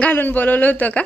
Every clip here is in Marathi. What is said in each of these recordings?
घालून बोलवलं होतं का?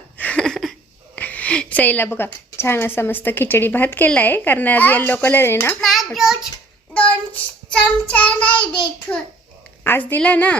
सईला बघा छान असा मस्त खिचडी भात केला आहे कारण आज येल्लो कलर आहे ना. दोन चमचा नाही देत. आज दिला ना?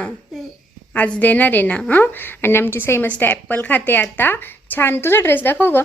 आज देणार आहे ना हां? आणि आमची सई मस्त ॲपल खाते आता. छान तुझा ड्रेस दाखव ग.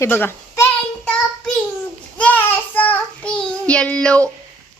हे बघा. Pant pink dress pink yellow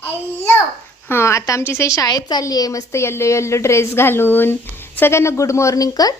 yellow हां आता आमची सई शाळेत चालली आहे मस्त येल्लो येल्लो ड्रेस घालून. सगळ्यांना गुड मॉर्निंग कर.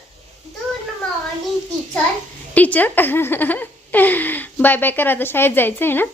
Good morning teacher teacher bye bye कर आता शाळेत जायचं आहे ना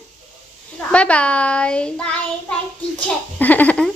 bye bye bye bye teacher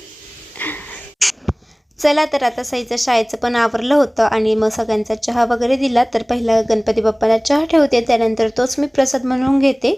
चला तर आता साईचं शाळेचं पण आवरलं होतं आणि मग सगळ्यांचा चहा वगैरे दिला. तर पहिला गणपती बाप्पाला चहा ठेवते. त्यानंतर तोच मी प्रसाद म्हणून घेते.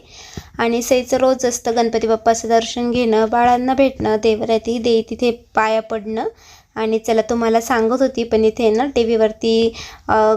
आणि सईचं रोज असतं गणपती बाप्पाचं दर्शन घेणं बाळांना भेटणं देवराती दे तिथे पाया पडणं. आणि चला तुम्हाला सांगत होती पण इथे ना टी व्हीवरती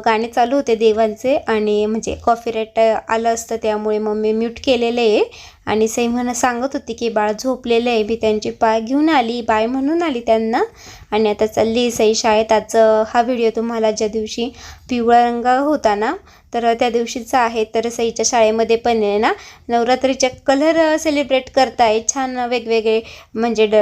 गाणे चालू होते देवांचे. आणि म्हणजे कॉफी रेट आलं असतं त्यामुळे मग मी म्यूट केलेलं आहे. आणि सई सांगत होती की बाळ झोपलेलं आहे मी त्यांचे पाय घेऊन आली बाय म्हणून आली त्यांना. आणि आता चालली सई शाळेत. आज हा व्हिडिओ तुम्हाला ज्या दिवशी पिवळा रंग होता ना तर त्या दिवशीचा आहे. तर सईच्या शाळेमध्ये पण आहे ना नवरात्रीचे कलर सेलिब्रेट करताय. छान वेगवेगळे म्हणजे ड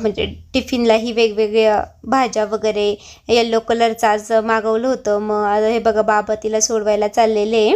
म्हणजे टिफिनलाही वेगवेगळ्या भाज्या वगैरे येल्लो कलरचं आज मागवलं होतं. मग हे बघा बाबा तिला सोडवायला चाललेले आहे.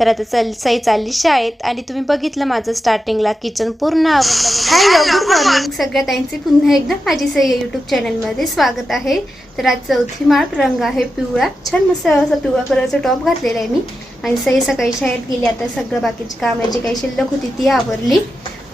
तर आता चल सई चालली शाळेत आणि तुम्ही बघितलं माझं स्टार्टिंगला किचन पूर्ण आवडलं. हॅलो गुड मॉर्निंग सगळ्या ताईंचे पुन्हा एकदा माझी सई यूट्यूब चॅनलमध्ये स्वागत आहे. तर आज चौथी माळ रंग आहे पिवळा छान मस्त असं पिवळा कलरचा टॉप घातलेला आहे मी. आणि सई सकाळी शाळेत गेली आता सगळं बाकीची कामं जी काही शिल्लक होती ती आवरली.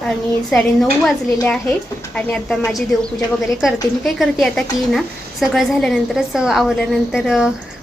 आणि साडेनऊ वाजलेले आहे. आणि आता माझी देवपूजा वगैरे करते. मी काय करते आता की ना सगळं झाल्यानंतरच आवरल्यानंतर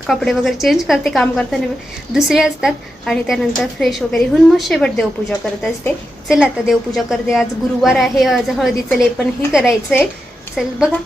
कपडे वगैरे चेंज करते काम करताना दुसरे असतात. आणि त्यानंतर फ्रेश वगैरे होऊन मग शेवट देवपूजा करत असते. चल आता देवपूजा करते. आज गुरुवार आहे. आज हळदीचं लेपनही करायचं आहे चल बघा.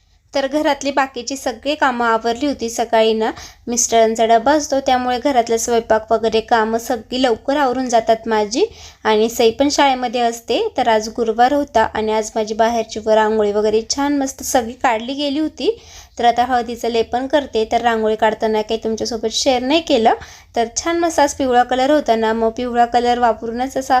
तर घरातली बाकीची सगळी कामं आवरली होती. सकाळी ना मिस्टरांचा डबा असतो त्यामुळे घरातलं स्वयंपाक वगैरे कामं सगळी लवकर आवरून जातात माझी. आणि सई पण शाळेमध्ये असते तर आज गुरुवार होता आणि आज माझी बाहेरची व रांगोळी वगैरे छान मस्त सगळी काढली गेली होती. तर आता हळदीचं लेपन करते तर रांगोळी काढताना काही तुमच्यासोबत शेअर नाही केलं. तर छान मस्त आज पिवळा कलर होता ना मग पिवळा कलर वापरूनच असा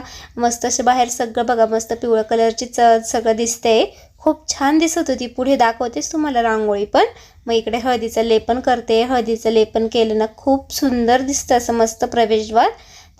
मस्त असं बाहेर सगळं बघा मस्त पिवळ्या कलरचीच सगळं दिसते खूप छान दिसत होती. पुढे दाखवतेच तुम्हाला रांगोळी पण. मग इकडे हळदीचं लेपन करते. हळदीचं लेपन केलं ना खूप सुंदर दिसतं असं मस्त प्रवेशद्वार.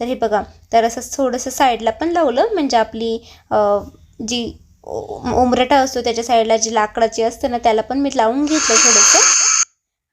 तर हे बघा तर असं थोडंसं साईडला पण लावलं. म्हणजे आपली जी उ- असतो त्याच्या साईडला जी लाकडाची असते ना त्याला पण मी लावून घेतलं थोडंसं.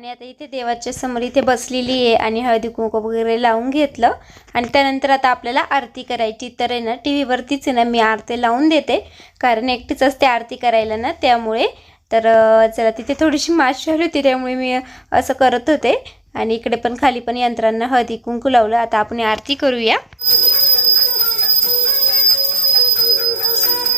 आणि आता इथे देवाच्या समोर इथे बसलेली आहे आणि हळदी कुंकू वगैरे लावून घेतलं. आणि त्यानंतर आता आपल्याला आरती करायची. तर आहे ना टी व्हीवरतीच आहे ना मी आरती लावून देते. कारण एकटीच असते आरती करायला ना त्यामुळे. तर चला तिथे थोडीशी माशी आली होती त्यामुळे मी असं करत होते. आणि इकडे पण खाली पण यंत्रांना हळदी कुंकू लावलं. आता आपण आरती करूया.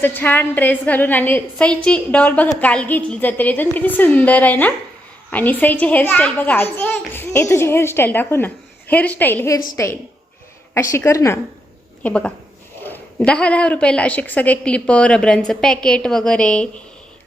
कलरचा छान ड्रेस घालून आणि सईची डॉल बघा काल घेतली जत्रेतून किती सुंदर आहे ना? आणि सईची हेअरस्टाईल बघा आज. ए तुझी हेअरस्टाईल दाखव ना. हेअरस्टाईल हेअरस्टाईल अशी कर ना. हे बघा. दहा दहा रुपयाला असे सगळे क्लिप रबरांचं पॅकेट वगैरे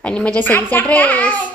आणि माझ्या सगळीचा ड्रेस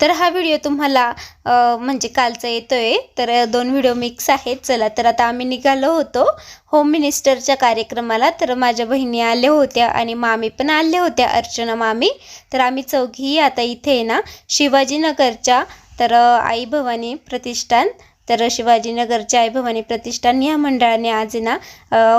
तर हा व्हिडिओ तुम्हाला म्हणजे कालचा येतो आहे तर दोन व्हिडिओ मिक्स आहेत. चला तर आता आम्ही निघालो होतो होम मिनिस्टरच्या कार्यक्रमाला. तर माझ्या बहिणी आल्या होत्या आणि मामी पण आल्या होत्या अर्चना मामी. तर आम्ही चौघीही आता इथे आहे ना शिवाजीनगरच्या तर आई भवानी प्रतिष्ठान तर शिवाजीनगरच्या आई भवानी प्रतिष्ठान या मंडळाने आज ना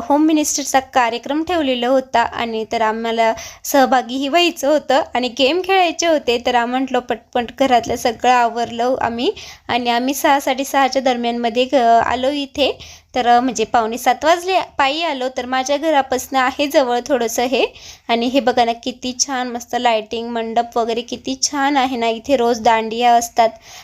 होम मिनिस्टरचा कार्यक्रम ठेवलेला होता आणि तर आम्हाला सहभागीही व्हायचं होतं आणि गेम खेळायचे होते. तर आम्ही म्हटलं पटपट घरातलं सगळं आवरलं आम्ही आणि आम्ही सहा साडेसहाच्या दरम्यानमध्ये आलो इथे. तर म्हणजे पावणे सात वाजले पायी आलो तर माझ्या घरापासून आहे जवळ थोडंसं हे. आणि हे बघा ना किती छान मस्त लायटिंग मंडप वगैरे किती छान आहे ना इथे रोज दांडिया असतात.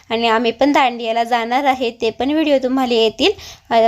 आणि आम्ही पण दांडियाला जाणार आहे ते पण व्हिडिओ तुम्हाला येतील.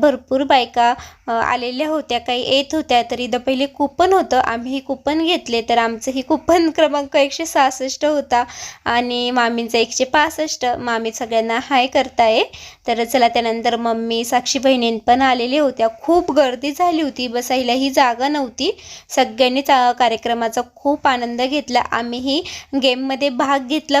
भरपूर बायका आलेल्या होत्या काही येत होत्या तर इथं पहिले कुपन होतं. आम्ही कुपन घेतले तर आमचंही कुपन क्रमांक एकशे सहासष्ट होता. आणि मामींचा एकशे पासष्ट. मामी सगळ्यांना हाय करताय. तर चला त्यानंतर मम्मी साक्षी बहिणीं पण आलेल्या होत्या. खूप गर्दी झाली होती. बसायलाही जागा नव्हती. सगळ्यांनी कार्यक्रमाचा खूप आनंद घेतला. आम्हीही गेममध्ये भाग घेतला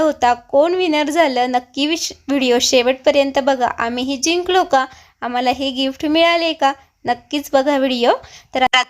होता. कोण विनर झालं नक्की विश व्हिडिओ शेवटपर्यंत बघा. आम्हीही जिंकलो का? आम्हाला हे गिफ्ट मिळाले का? नक्कीच बघा व्हिडिओ तर आता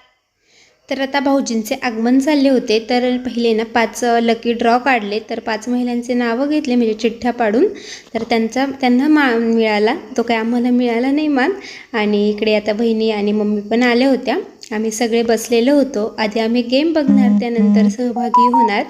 तर आता भाऊजींचे आगमन झाले होते. तर पहिले ना पाच लकी ड्रॉ काढले. तर पाच महिलांचे नावं घेतले म्हणजे चिठ्ठ्या पाडून. तर त्यांचा त्यांना मान मिळाला. तो काय आम्हाला मिळाला नाही मान. आणि इकडे आता बहिणी आणि मम्मी पण आल्या होत्या. आम्ही सगळे बसलेलो होतो. आधी आम्ही गेम बघणार त्यानंतर सहभागी होणार.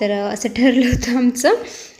तर असं ठरलं होतं आमचं.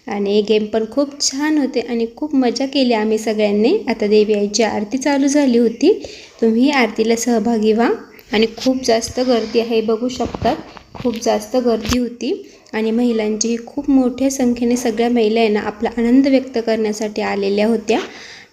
आणि गेम पण खूप छान होते आणि खूप मजा केली आम्ही सगळ्यांनी. आता देवी आईची आरती चालू झाली होती. तुम्ही आरतीला सहभागी व्हा. आणि खूप जास्त गर्दी आहे बघू शकतात. खूप जास्त गर्दी होती आणि महिलांचीही खूप मोठ्या संख्येने सगळ्या महिला आहे ना आपला आनंद व्यक्त करण्यासाठी आलेल्या होत्या.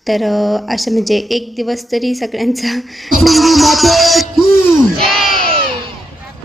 तर अशा म्हणजे एक दिवस तरी सगळ्यांचा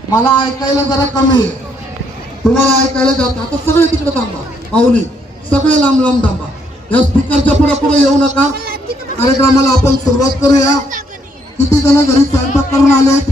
मला ऐकायला जरा कमी तुम्हाला ऐकायला जात आता सगळे तिकडे थांबा. पाहुणे सगळे लांब लांब थांबा. या स्पीकरच्या पुढे पुढे येऊ नका. कार्यक्रमाला आपण सुरुवात करूया. किती जण घरी स्वयंपाक करून आलेत?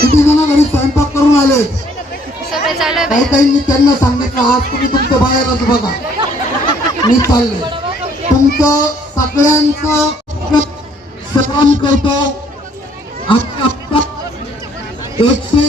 किती जण घरी स्वयंपाक करून आलेत? काही काही त्यांना सांगितलं आज तुम्ही तुमच्या बाहेरच बघा. मी चालले तुमचं सगळ्यांचं सलाम करतो. आता आता एकशे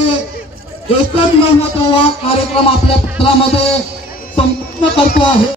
एकोणनव्वदावा कार्यक्रम आपल्या पत्रामध्ये संपूर्ण करतो आहे.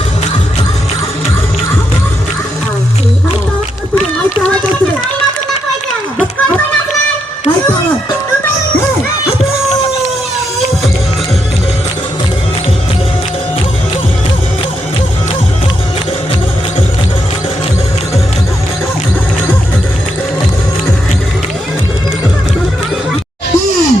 तीन.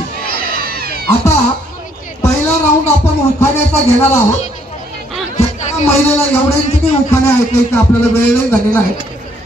आता पहिला राऊंड आपण उखाण्याचा घेणार आहोत सगळ्या महिलेला एवढ्यांची नाही उखाण्या ऐकायचं आपल्याला वेळ नाही झालेला आहे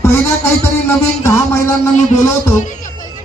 पहिल्या काहीतरी नवीन दहा महिलांना मी बोलवतो.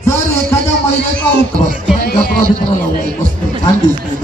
जर एखाद्या महिलेचा उखाणा जत्रा बित्रा लावलाय मस्त छान दिसते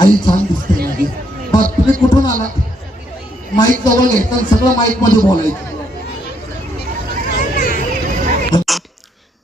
आई छान दिसते माझी. बघ तुम्ही कुठून आला माईक जवळ घ्यायचं सगळं माईकमध्ये बोलायचं.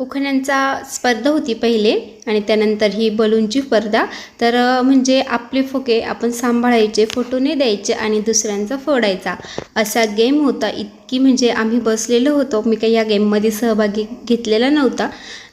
उखण्यांचा स्पर्धा होती पहिले आणि त्यानंतर ही बलूनची स्पर्धा. तर म्हणजे आपले फुके आपण सांभाळायचे फोटो नाही द्यायचे आणि दुसऱ्यांचा फोडायचा. असा गेम होता. इतकी म्हणजे आम्ही बसलेलो होतो. मी काही या गेममध्ये सहभागी घेतलेला नव्हता.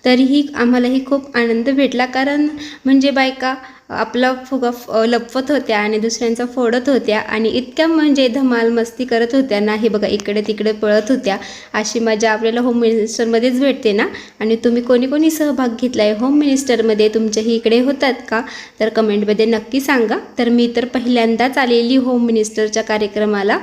तरीही आम्हालाही खूप आनंद भेटला. कारण म्हणजे बायका आपला फुगा फ- लपवत होत्या आणि दुसऱ्यांचा फोडत होत्या आणि इतक्या म्हणजे धमाल मस्ती करत होत्या. ना हे बघा इकडे तिकडे पळत होत्या. अशी मजा आपल्याला होम मिनिस्टरमध्येच भेटते ना? आणि तुम्ही कोणी कोणी सहभाग घेतला आहे होम मिनिस्टरमध्ये तुमच्याही इकडे होतात का? तर कमेंटमध्ये नक्की सांगा. तर मी तर पहिल्यांदाच आलेली होम मिनिस्टरच्या कार्यक्रमाला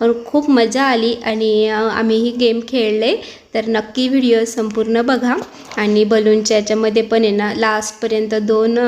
पण खूप मजा आली आणि आम्हीही गेम खेळले. तर नक्की व्हिडिओ संपूर्ण बघा. आणि बलूनच्या याच्यामध्ये पण आहे ना लास्टपर्यंत दोन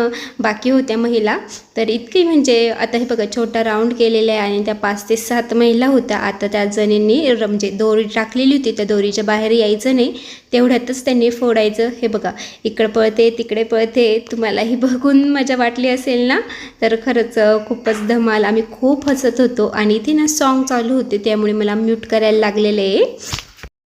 बाकी होत्या महिला. तर इतकी म्हणजे आता हे बघा छोटा राऊंड केलेला आहे आणि त्या पाच ते सात महिला होत्या. आता त्या जणींनी म्हणजे दोरी टाकलेली होती. त्या दोरीच्या बाहेर यायचं नाही. तेवढ्यातच त्यांनी फोडायचं. हे बघा इकडं पळते तिकडे पळते. तुम्हालाही बघून मजा वाटली असेल ना? तर खरंच खूपच धमाल. आम्ही खूप हसत होतो. आणि इथे ना सॉन्ग चालू होते. त्यामुळे मला म्यूट करायला लागलेलं आहे.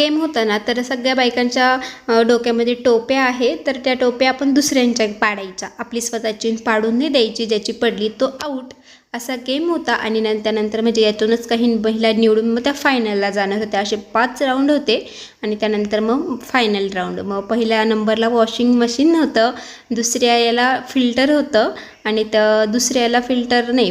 गेम होता ना तर सगळ्या बायकांच्या डोक्यामध्ये टोप्या आहे तर त्या टोप्या आपण दुसऱ्यांच्या पाडायच्या. आपली स्वतःची पाडून नाही द्यायची ज्याची पडली तो आऊट असा गेम होता आणि नंतर त्यानंतर म्हणजे यातूनच काही महिला निवडून मग त्या फायनलला जाणार होत्या. असे पाच राऊंड होते आणि त्यानंतर मग फायनल राऊंड मग पहिल्या नंबरला वॉशिंग मशीन होतं दुसऱ्या याला फिल्टर होतं आणि तर दुसऱ्या याला फिल्टर नाही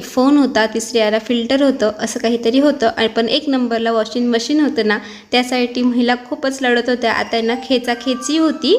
फोन होता तिसऱ्या याला फिल्टर होतं असं काहीतरी होतं. आणि पण एक नंबरला वॉशिंग मशीन होतं ना त्यासाठी महिला खूपच लढत होत्या. आता यांना खेचाखेची होती.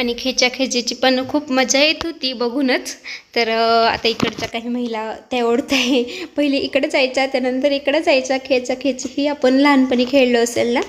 आणि खेचाखेचीची पण खूप मजा येत होती बघूनच. तर आता इकडच्या काही महिला त्या ओढत आहे पहिले इकडे जायच्या त्यानंतर इकडे जायच्या. खेचाखेची ही आपण लहानपणी खेळलो असेल ना?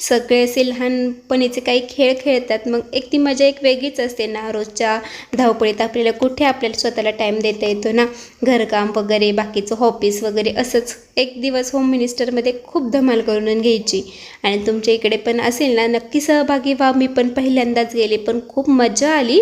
सगळे असे लहानपणीचे काही खेळ खेळतात. मग एक ती मजा एक वेगळीच असते ना. रोजच्या धावपळीत आपल्याला कुठे आपल्याला स्वतःला टाईम देता येतो ना? घरकाम वगैरे बाकीचं हॉपीस वगैरे असंच. एक दिवस होम मिनिस्टरमध्ये खूप धमाल करून घ्यायची. आणि तुमच्या इकडे पण असेल ना? नक्की सहभागी व्हा. मी पण पहिल्यांदाच गेले पण खूप खूप मजा आली.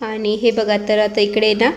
आणि हे बघा तर आता इकडे ना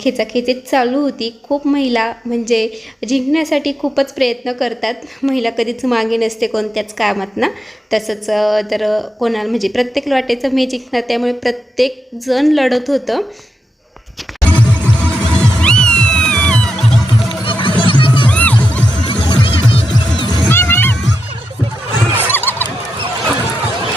खेचाखेचीच चालू होती. खूप महिला म्हणजे जिंकण्यासाठी खूपच प्रयत्न करतात. महिला कधीच मागे नसते कोणत्याच कामात ना. तसंच तर कोणाला म्हणजे प्रत्येक वाटेचं मी जिंकणार त्यामुळे प्रत्येक जण लढत होतं.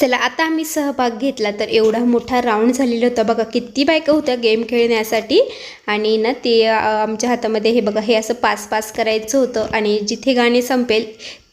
चला आता आम्ही सहभाग घेतला तर एवढा मोठा राऊंड झालेला होता बघा किती बायका होत्या गेम खेळण्यासाठी. आणि ना ते आमच्या हातामध्ये हे बघा हे असं पास पास करायचं होतं आणि जिथे गाणे संपेल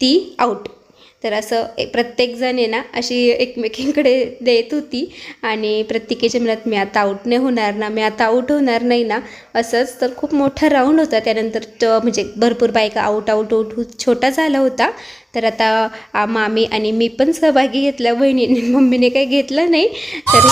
ती आऊट तर असं प्रत्येकजण आहे ना अशी एकमेकींकडे देत होती. आणि प्रत्येकीच्या मनात मी आता आऊट नाही होणार ना मी आता आऊट होणार नाही ना असंच तर खूप मोठा राऊंड होता. त्यानंतर म्हणजे भरपूर बायका आऊट आऊट आऊट छोटा झाला होता. तर आता मामी आणि मी पण सहभागी घेतला बहिणीने मम्मीने काही घेतलं नाही. तर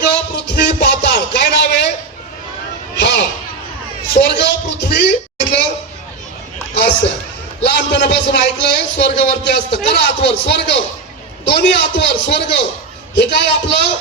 स्वर्ग पृथ्वी पाताळ. काय नाव आहे? हा. स्वर्ग पृथ्वी असं. लहानपणापासून ऐकलंय स्वर्ग वरती असतं. करा आतवर स्वर्ग. दोन्ही आतवर स्वर्ग. हे काय आपलं?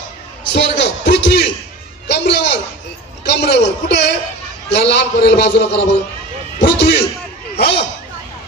स्वर्ग. पृथ्वी. कमरेवर. कमरेवर. कुठे? या लहान परेल बाजूला करा बघ पृथ्वी. हा?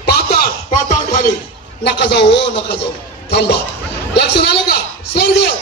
पाताळ. पाताळ खाली. नका जाऊ हो नका जाऊ. थांबा. लक्ष झालं का? स्वर्ग.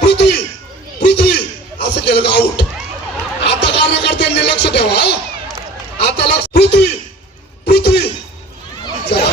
पृथ्वी. पृथ्वी असं केलं का आऊट आता कार्यकर्त्यांनी लक्ष ठेवा आता लक्ष पृथ्वी पृथ्वी. चला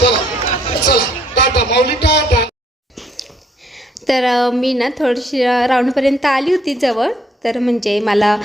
चला चला. टाटा माऊली टाटा. तर मी ना थोडीशी राऊंडपर्यंत आली होती जवळ. तर म्हणजे मला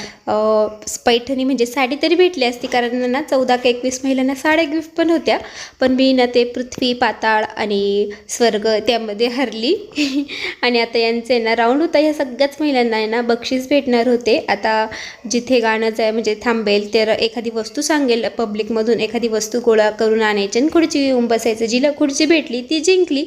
पैठणी म्हणजे साडी तरी भेटली असती कारण ना चौदा का एकवीस महिलांना साड्या गिफ्ट पण होत्या. पण मी ना ते पृथ्वी पाताळ आणि स्वर्ग त्यामध्ये हरली. आणि आता यांचे ना राऊंड होता ह्या सगळ्याच महिलांना आहे ना बक्षीस भेटणार होते. आता जिथे गाणं जाय म्हणजे थांबेल तर एखादी वस्तू सांगेल पब्लिकमधून एखादी वस्तू गोळा करून आणायची आणि खुर्ची येऊन बसायचं. जिला खुर्ची भेटली ती जिंकली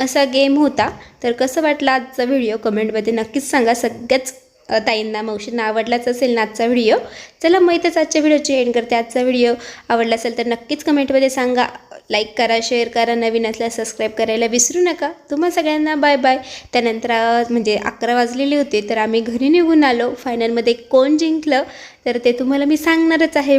असा गेम होता. तर कसं वाटलं आजचा व्हिडिओ? कमेंटमध्ये नक्कीच सांगा. सगळ्याच ताईंना मावशींना आवडलाच असेल ना आजचा व्हिडिओ चला माहीतच आजच्या व्हिडिओची एंड करते. आजचा व्हिडिओ आवडला असेल तर नक्कीच कमेंटमध्ये सांगा. लाईक करा शेअर करा नवीन असल्यास सबस्क्राईब करायला विसरू नका. तुम्हा सगळ्यांना बाय बाय त्यानंतर म्हणजे अकरा वाजलेले होते तर आम्ही घरी निघून आलो. फायनलमध्ये कोण जिंकलं तर ते तुम्हाला मी सांगणारच आहे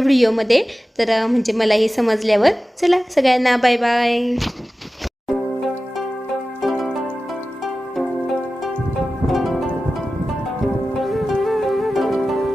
व्हिडिओमध्ये. तर म्हणजे मला हे समजल्यावर चला सगळ्यांना बाय बाय